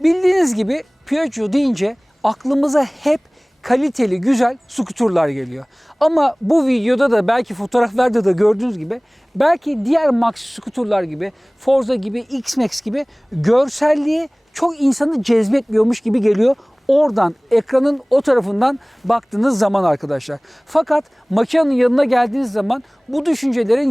Bildiğiniz gibi Piaggio deyince aklımıza hep kaliteli, güzel skuturlar geliyor. Ama bu videoda da belki fotoğraflarda da gördüğünüz gibi belki diğer maxi skuturlar gibi, Forza gibi, X-Max gibi görselliği çok insanı cezbetmiyormuş gibi geliyor. Oradan ekranın o tarafından baktığınız zaman arkadaşlar. Fakat makinenin yanına geldiğiniz zaman bu düşüncelerin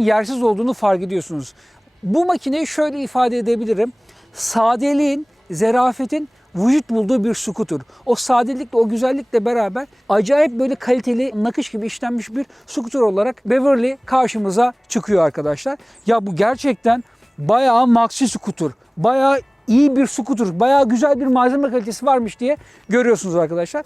yersiz olduğunu fark ediyorsunuz. Bu makineyi şöyle ifade edebilirim. Sadeliğin, zerafetin vücut bulduğu bir skuter. O sadelikle, o güzellikle beraber acayip böyle kaliteli, nakış gibi işlenmiş bir skuter olarak Beverly karşımıza çıkıyor arkadaşlar. Ya bu gerçekten bayağı maxi skuter. Bayağı iyi bir skuter, bayağı güzel bir malzeme kalitesi varmış diye görüyorsunuz arkadaşlar.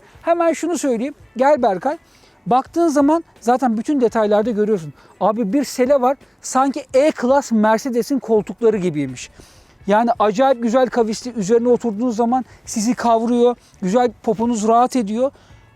Hemen şunu söyleyeyim. Gel Berkay. Baktığın zaman zaten bütün detaylarda görüyorsun. Abi bir sele var. Sanki E-Class Mercedes'in koltukları gibiymiş. Yani acayip güzel kavisli üzerine oturduğunuz zaman sizi kavruyor. Güzel poponuz rahat ediyor.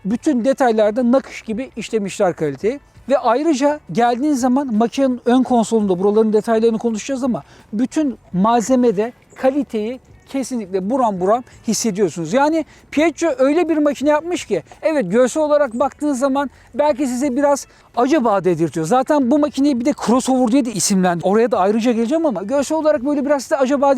Bütün detaylarda nakış gibi işlemişler kaliteyi. Ve ayrıca geldiğiniz zaman makinenin ön konsolunda buraların detaylarını konuşacağız ama bütün malzemede kaliteyi kesinlikle buram buram hissediyorsunuz. Yani Piaggio öyle bir makine yapmış ki evet görsel olarak baktığınız zaman belki size biraz acaba dedirtiyor. Zaten bu makineyi bir de crossover diye de isimlendi. Oraya da ayrıca geleceğim ama görsel olarak böyle biraz size acaba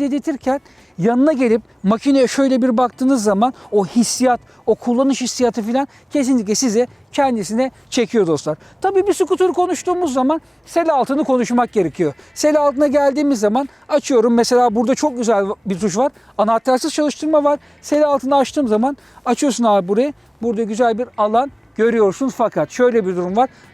dedirtirken yanına gelip makineye şöyle bir baktığınız zaman o hissiyat, o kullanış hissiyatı falan kesinlikle size kendisine çekiyor dostlar. Tabii bir skuter konuştuğumuz zaman sel altını konuşmak gerekiyor. Sel altına geldiğimiz zaman açıyorum. Mesela burada çok güzel bir tuş var. Anahtarsız çalıştırma var. Sel altını açtığım zaman açıyorsun abi burayı. Burada güzel bir alan görüyorsun fakat şöyle bir durum var.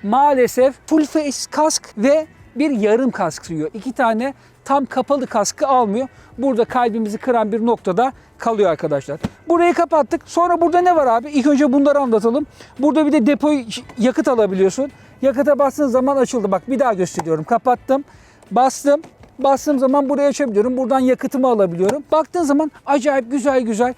Maalesef full face kask ve bir yarım kask sığıyor. İki tane tam kapalı kaskı almıyor. Burada kalbimizi kıran bir noktada kalıyor arkadaşlar. Burayı kapattık. Sonra burada ne var abi? İlk önce bunları anlatalım. Burada bir de depo yakıt alabiliyorsun. Yakıta bastığın zaman açıldı. Bak bir daha gösteriyorum. Kapattım. Bastım. Bastığım zaman burayı açabiliyorum. Buradan yakıtımı alabiliyorum. Baktığın zaman acayip güzel güzel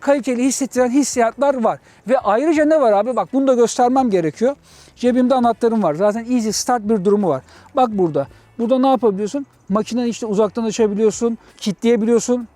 kaliteli hissettiren hissiyatlar var. Ve ayrıca ne var abi? Bak bunu da göstermem gerekiyor. Cebimde anahtarım var. Zaten easy start bir durumu var. Bak burada. Burada ne yapabiliyorsun? Makineyi işte uzaktan açabiliyorsun, kilitleyebiliyorsun.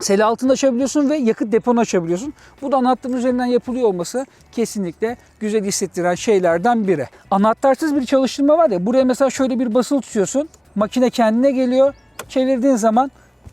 Sel altında açabiliyorsun ve yakıt deponu açabiliyorsun. Bu da anahtarın üzerinden yapılıyor olması kesinlikle güzel hissettiren şeylerden biri. Anahtarsız bir çalıştırma var ya buraya mesela şöyle bir basılı tutuyorsun. Makine kendine geliyor. Çevirdiğin zaman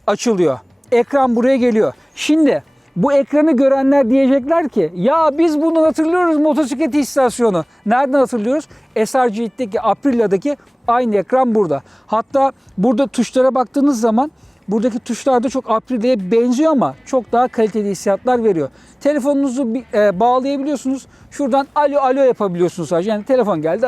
açılıyor. Ekran buraya geliyor. Şimdi bu ekranı görenler diyecekler ki ya biz bunu hatırlıyoruz motosiklet istasyonu. Nereden hatırlıyoruz? SRG'deki Aprilia'daki aynı ekran burada. Hatta burada tuşlara baktığınız zaman Buradaki tuşlar da çok Aprilia'ya benziyor ama çok daha kaliteli hissiyatlar veriyor. Telefonunuzu e, bağlayabiliyorsunuz. Şuradan alo alo yapabiliyorsunuz sadece. Yani telefon geldi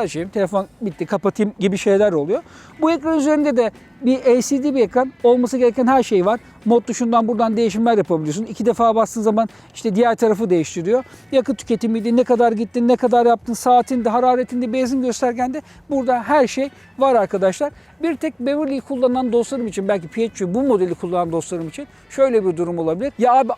açayım, telefon bitti kapatayım gibi şeyler oluyor. Bu ekran üzerinde de bir LCD bir ekran olması gereken her şey var. Mod tuşundan buradan değişimler yapabiliyorsun. İki defa bastığın zaman işte diğer tarafı değiştiriyor. Yakıt tüketimiydi, ne kadar gittin, ne kadar yaptın, saatinde, hararetinde, benzin göstergende burada her şey var arkadaşlar. Bir tek Beverly'yi kullanan dostlarım için belki Piaggio bu modeli kullanan dostlarım için şöyle bir durum olabilir. Ya abi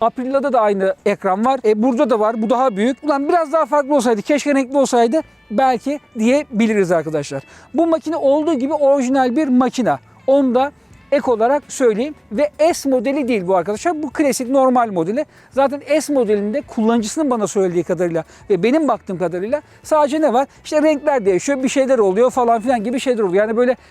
Aprilia'da da aynı ekran var. E burada da var. Bu daha büyük. Ulan biraz daha farklı olsaydı, keşke renkli olsaydı belki diyebiliriz arkadaşlar. Bu makine olduğu gibi orijinal bir makine. Onu da ek olarak söyleyeyim. Ve S modeli değil bu arkadaşlar. Bu klasik normal modeli. Zaten S modelinde kullanıcısının bana söylediği kadarıyla ve benim baktığım kadarıyla sadece ne var? İşte renkler değişiyor, bir şeyler oluyor falan filan gibi şeyler oluyor. Yani böyle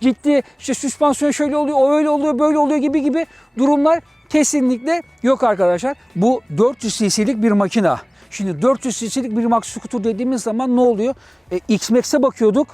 ciddi işte süspansiyon şöyle oluyor, o öyle oluyor, böyle oluyor gibi gibi durumlar kesinlikle yok arkadaşlar. Bu 400 cc'lik bir makina. Şimdi 400 cc'lik bir Max Scooter dediğimiz zaman ne oluyor? E, X-Max'e bakıyorduk.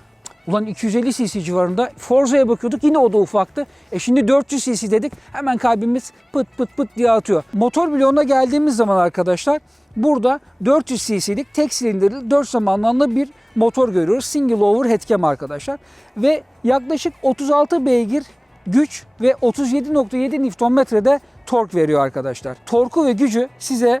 Ulan 250 cc civarında Forza'ya bakıyorduk yine o da ufaktı. E şimdi 400 cc dedik hemen kalbimiz pıt pıt pıt diye atıyor. Motor bloğuna geldiğimiz zaman arkadaşlar burada 400 cc'lik tek silindirli 4 zamanlı bir motor görüyoruz. Single overhead cam arkadaşlar. Ve yaklaşık 36 beygir güç ve 37.7 Nm'de tork veriyor arkadaşlar. Torku ve gücü size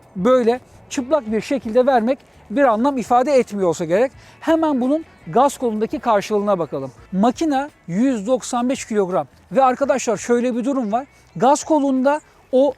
böyle çıplak bir şekilde vermek bir anlam ifade etmiyor olsa gerek. Hemen bunun gaz kolundaki karşılığına bakalım. Makina 195 kilogram ve arkadaşlar şöyle bir durum var. Gaz kolunda o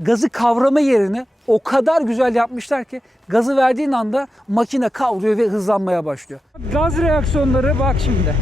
gazı kavrama yerini o kadar güzel yapmışlar ki gazı verdiğin anda makine kavruyor ve hızlanmaya başlıyor. Gaz reaksiyonları bak şimdi.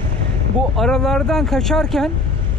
Bu aralardan kaçarken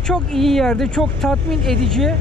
çok iyi yerde, çok tatmin edici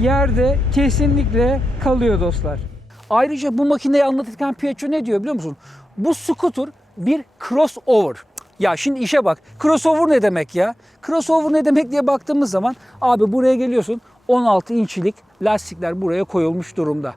yerde kesinlikle kalıyor dostlar. Ayrıca bu makineyi anlatırken Piaggio ne diyor biliyor musun? Bu scooter bir crossover. Ya şimdi işe bak. Crossover ne demek ya? Crossover ne demek diye baktığımız zaman abi buraya geliyorsun 16 inçlik lastikler buraya koyulmuş durumda.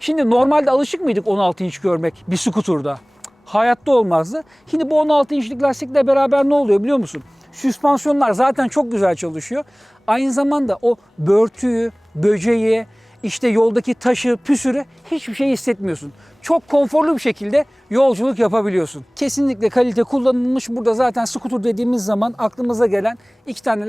Şimdi normalde alışık mıydık 16 inç görmek bir skuturda? Hayatta olmazdı. Şimdi bu 16 inçlik lastikle beraber ne oluyor biliyor musun? Süspansiyonlar zaten çok güzel çalışıyor. Aynı zamanda o börtüyü, böceği, işte yoldaki taşı, püsürü hiçbir şey hissetmiyorsun. Çok konforlu bir şekilde yolculuk yapabiliyorsun. Kesinlikle kalite kullanılmış. Burada zaten scooter dediğimiz zaman aklımıza gelen iki tane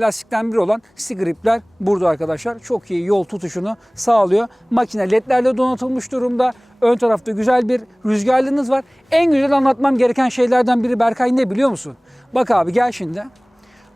lastikten biri olan Stigrip'ler burada arkadaşlar. Çok iyi yol tutuşunu sağlıyor. Makine ledlerle donatılmış durumda. Ön tarafta güzel bir rüzgarlığınız var. En güzel anlatmam gereken şeylerden biri Berkay ne biliyor musun? Bak abi gel şimdi.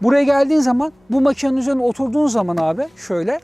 Buraya geldiğin zaman bu makinenin üzerine oturduğun zaman abi şöyle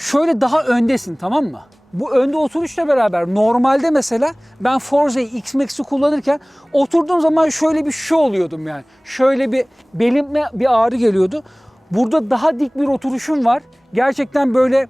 şöyle daha öndesin tamam mı? Bu önde oturuşla beraber normalde mesela ben Forza'yı X-Max'i kullanırken oturduğum zaman şöyle bir şey oluyordum yani. Şöyle bir belime bir ağrı geliyordu. Burada daha dik bir oturuşum var. Gerçekten böyle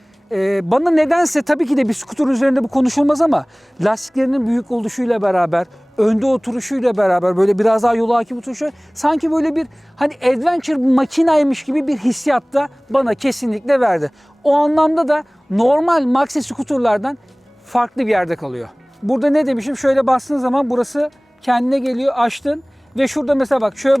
e, bana nedense tabii ki de bir skuter üzerinde bu konuşulmaz ama lastiklerinin büyük oluşuyla beraber, önde oturuşuyla beraber böyle biraz daha yola hakim oturuşu sanki böyle bir hani adventure makinaymış gibi bir hissiyat da bana kesinlikle verdi. O anlamda da normal maxi skuterlardan farklı bir yerde kalıyor. Burada ne demişim? Şöyle bastığın zaman burası kendine geliyor, açtın ve şurada mesela bak şöyle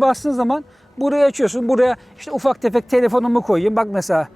bastığın zaman burayı açıyorsun. Buraya işte ufak tefek telefonumu koyayım. Bak mesela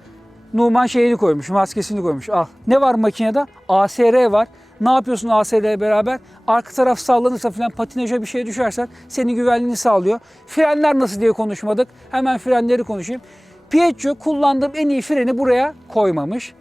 Numan şeyini koymuş, maskesini koymuş. Al. Ne var makinede? ASR var. Ne yapıyorsun ASR beraber? Arka taraf sallanırsa falan patinaja bir şey düşersen senin güvenliğini sağlıyor. Frenler nasıl diye konuşmadık. Hemen frenleri konuşayım. Piaggio kullandığım en iyi freni buraya koymamış.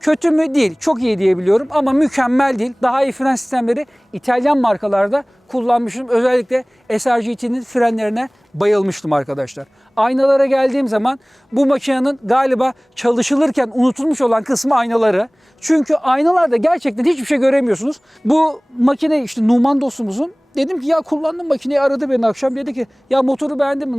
Kötü mü? Değil. Çok iyi diyebiliyorum ama mükemmel değil. Daha iyi fren sistemleri İtalyan markalarda kullanmışım. Özellikle SRGT'nin frenlerine bayılmıştım arkadaşlar. Aynalara geldiğim zaman bu makinenin galiba çalışılırken unutulmuş olan kısmı aynaları. Çünkü aynalarda gerçekten hiçbir şey göremiyorsunuz. Bu makine işte Numan dostumuzun Dedim ki ya kullandım makineyi aradı beni akşam dedi ki ya motoru beğendin mi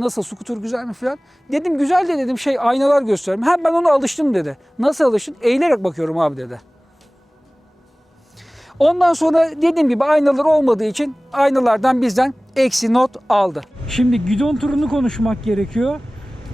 nasıl skuter güzel mi falan. Dedim güzel de dedim şey aynalar gösteriyorum. Hem ben ona alıştım dedi. Nasıl alıştın? Eğilerek bakıyorum abi dedi. Ondan sonra dediğim gibi aynalar olmadığı için aynalardan bizden eksi not aldı. Şimdi gidon turunu konuşmak gerekiyor.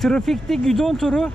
Trafikte gidon turu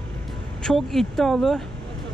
çok iddialı,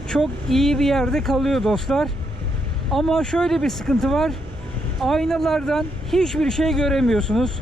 çok iyi bir yerde kalıyor dostlar. Ama şöyle bir sıkıntı var. Aynalardan hiçbir şey göremiyorsunuz.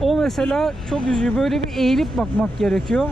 O mesela çok üzücü. Böyle bir eğilip bakmak gerekiyor.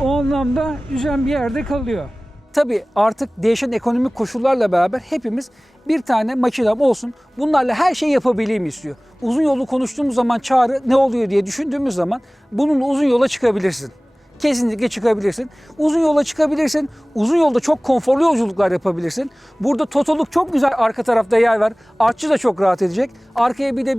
O anlamda üzen bir yerde kalıyor. Tabii artık değişen ekonomik koşullarla beraber hepimiz bir tane makinem olsun. Bunlarla her şeyi yapabileyim istiyor. Uzun yolu konuştuğumuz zaman çağrı ne oluyor diye düşündüğümüz zaman bununla uzun yola çıkabilirsin. Kesinlikle çıkabilirsin. Uzun yola çıkabilirsin. Uzun yolda çok konforlu yolculuklar yapabilirsin. Burada totoluk çok güzel arka tarafta yer var. Artçı da çok rahat edecek. Arkaya bir de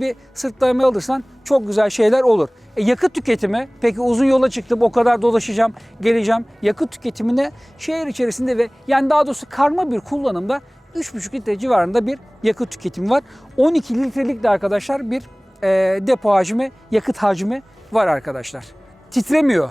bir sırt dayama alırsan çok güzel şeyler olur. E, yakıt tüketimi, peki uzun yola çıktım o kadar dolaşacağım, geleceğim. Yakıt tüketimine şehir içerisinde ve yani daha doğrusu karma bir kullanımda 3,5 litre civarında bir yakıt tüketimi var. 12 litrelik de arkadaşlar bir e, depo hacmi, yakıt hacmi var arkadaşlar. Titremiyor.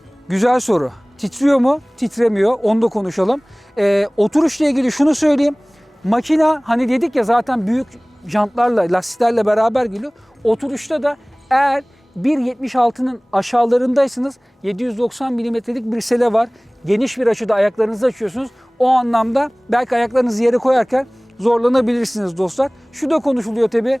Güzel soru. Titriyor mu? Titremiyor. Onu da konuşalım. Ee, oturuşla ilgili şunu söyleyeyim. Makina hani dedik ya zaten büyük jantlarla, lastiklerle beraber geliyor. Oturuşta da eğer 1.76'nın aşağılarındaysanız 790 milimetrelik bir sele var. Geniş bir açıda ayaklarınızı açıyorsunuz. O anlamda belki ayaklarınızı yere koyarken zorlanabilirsiniz dostlar. Şu da konuşuluyor tabi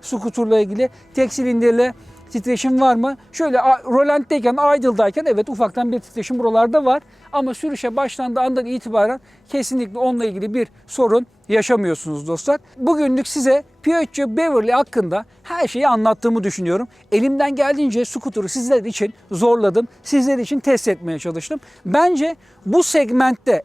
skuturla ilgili. Tek silindirle titreşim var mı? Şöyle rolantteyken, idle'dayken evet ufaktan bir titreşim buralarda var. Ama sürüşe başlandığı andan itibaren kesinlikle onunla ilgili bir sorun yaşamıyorsunuz dostlar. Bugünlük size Piaggio Beverly hakkında her şeyi anlattığımı düşünüyorum. Elimden geldiğince scooter'ı sizler için zorladım. Sizler için test etmeye çalıştım. Bence bu segmentte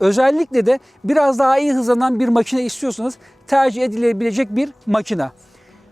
özellikle de biraz daha iyi hızlanan bir makine istiyorsanız tercih edilebilecek bir makine.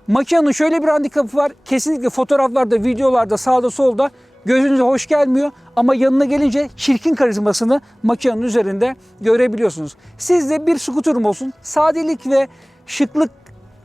Makinenin şöyle bir handikapı var. Kesinlikle fotoğraflarda, videolarda, sağda solda gözünüze hoş gelmiyor. Ama yanına gelince çirkin karizmasını makinenin üzerinde görebiliyorsunuz. Sizde bir skuterum olsun. Sadelik ve şıklık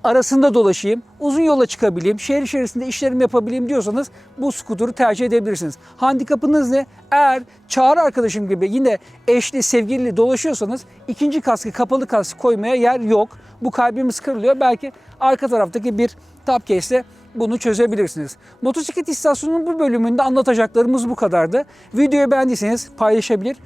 arasında dolaşayım, uzun yola çıkabileyim, şehir içerisinde işlerimi yapabileyim diyorsanız bu skuturu tercih edebilirsiniz. Handikapınız ne? Eğer çağrı arkadaşım gibi yine eşli, sevgili dolaşıyorsanız ikinci kaskı kapalı kask koymaya yer yok. Bu kalbimiz kırılıyor. Belki arka taraftaki bir top case'le bunu çözebilirsiniz. Motosiklet istasyonunun bu bölümünde anlatacaklarımız bu kadardı. Videoyu beğendiyseniz paylaşabilir,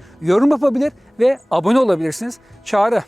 yorum yapabilir ve abone olabilirsiniz. Çağrı.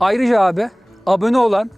Ayrıca abi abone olan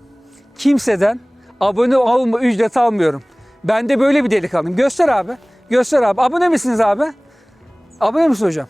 kimseden abone olma ücret almıyorum. Ben de böyle bir delikanlıyım. Göster abi. Göster abi. Abone misiniz abi? Abone misiniz hocam?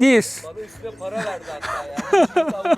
Değiliz. Bana üstüne para verdi hatta ya.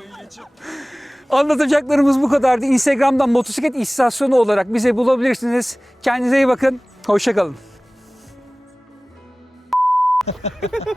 Anlatacaklarımız bu kadardı. Instagram'dan motosiklet istasyonu olarak bizi bulabilirsiniz. Kendinize iyi bakın. Hoşçakalın.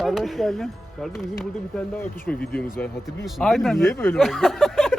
Hoş geldin. Kardeşim bizim burada bir tane daha öpüşme videomuz var. Hatırlıyorsun Aynen. değil mi? Niye böyle oldu?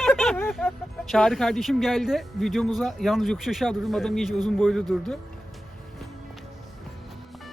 Çağrı kardeşim geldi. Videomuza yalnız yokuş aşağı durdum. Adam iyice uzun boylu durdu.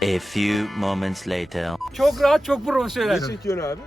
A few moments later. Çok rahat, çok profesyonel. ne çekiyorsun abi?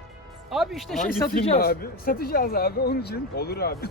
Abi işte şey Hangi satacağız. film abi? Satacağız abi onun için. Olur abi.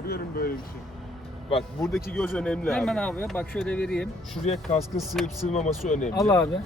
Arıyorum böyle bir şey. Bak buradaki göz önemli Hemen abi. abi bak şöyle vereyim. Şuraya kaskın sığıp sığmaması önemli. Al abi.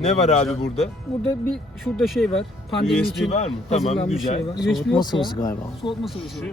Ne var abi burada? Burada bir şurada şey var. Pandemi USB için var mı? Tamam hazırlanmış güzel. şey var. Şu- USB yok ya. galiba. Soğutma sıvısı. Şu,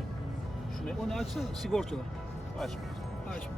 Onu açsana sigorta var. aç. Aç.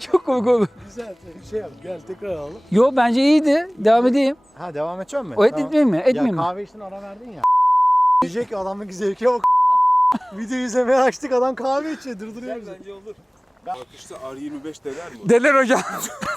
Çok komik oldu. Güzel şey yap gel tekrar alalım. Yo bence iyiydi. Devam edeyim. Ha devam edeceğim mi? O et etmeyeyim mi? Ya Etmeyeyim mi? kahve içtin ara verdin ya. Diyecek ki adamın zevki yok. Video izlemeye açtık adam kahve içiyor durduruyor bizi. Bence olur. Bakışta R25 dener mi? Deler hocam.